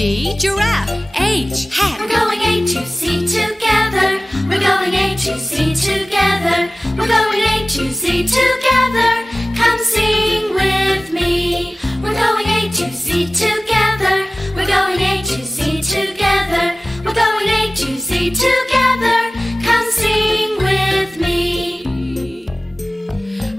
G. Giraffe. H. Hat. We're going A to Z together. We're going A to Z together. We're going A to Z together. Come sing with me. We're going A to Z together. We're going A to Z together. We're going A to Z together. Come sing with me.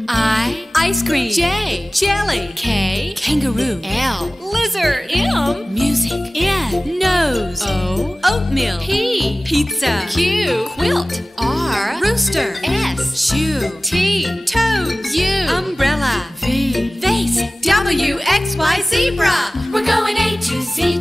I. Ice cream. J. Jelly. K. Kangaroo. L. Lizard. M. Music. O. Oatmeal. P. Pizza. Q. Quilt. R. Rooster. S. Shoe. T. Toad. U. Umbrella. V. Vase. W. X. Y. Zebra. We're going A to Z.